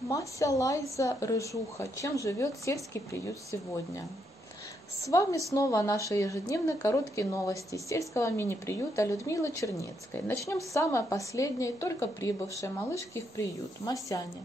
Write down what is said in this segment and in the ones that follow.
Мася Лайза Рыжуха. Чем живет сельский приют сегодня? С вами снова наши ежедневные короткие новости сельского мини-приюта Людмилы Чернецкой. Начнем с самой последней, только прибывшей малышки в приют, Масяне.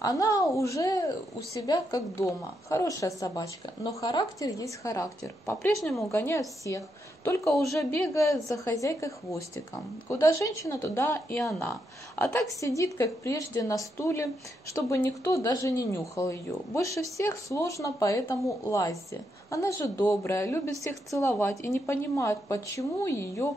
Она уже у себя как дома, хорошая собачка, но характер есть характер. По-прежнему гоняет всех, только уже бегает за хозяйкой хвостиком. Куда женщина, туда и она. А так сидит, как прежде, на стуле, чтобы никто даже не нюхал ее. Больше всех сложно поэтому Лазе. Она же добрая, любит всех целовать и не понимает, почему ее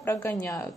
прогоняют.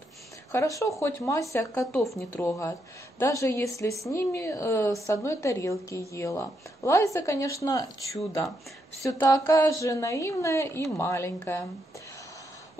Хорошо, хоть Мася котов не трогает, даже если с ними э, с одной тарелки ела. Лайза, конечно, чудо. Все такая же наивная и маленькая.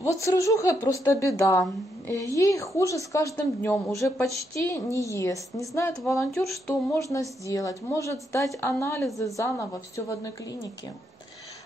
Вот с рыжухой просто беда. Ей хуже с каждым днем, уже почти не ест. Не знает волонтер, что можно сделать. Может сдать анализы заново, все в одной клинике.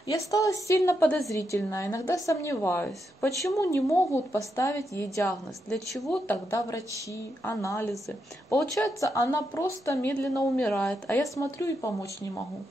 Я стала сильно подозрительна, иногда сомневаюсь, почему не могут поставить ей диагноз, для чего тогда врачи, анализы. Получается, она просто медленно умирает, а я смотрю и помочь не могу.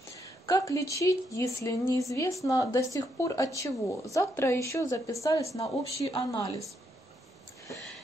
Как лечить, если неизвестно до сих пор от чего? Завтра еще записались на общий анализ.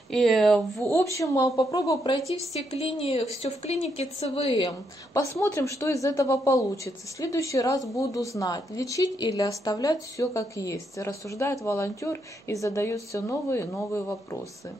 И, в общем, попробую пройти все, клини... все в клинике ЦВМ. Посмотрим, что из этого получится. В следующий раз буду знать, лечить или оставлять все как есть. Рассуждает волонтер и задает все новые и новые вопросы.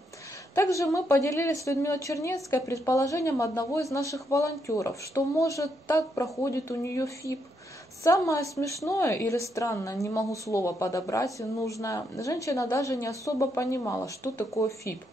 Также мы поделились с Людмилой Чернецкой предположением одного из наших волонтеров, что может так проходит у нее ФИП. Самое смешное или странное, не могу слова подобрать нужное, женщина даже не особо понимала, что такое ФИП.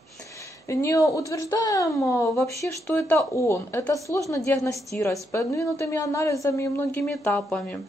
Не утверждаем э, вообще, что это он. Это сложно диагностировать с продвинутыми анализами и многими этапами.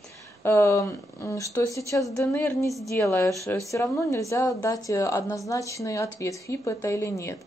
Эм, что сейчас ДНР не сделаешь, все равно нельзя дать однозначный ответ, ФИП это или нет.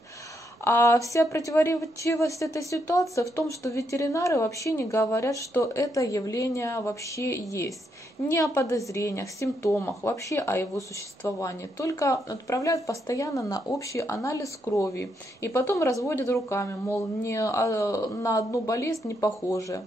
А вся противоречивость этой ситуации в том, что ветеринары вообще не говорят, что это явление вообще есть. Не о подозрениях, симптомах, вообще о его существовании. Только отправляют постоянно на общий анализ крови. И потом разводят руками, мол, не, а, на одну болезнь не похоже.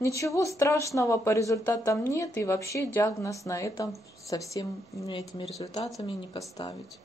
Ничего страшного по результатам нет и вообще диагноз на этом со всеми этими результатами не поставить.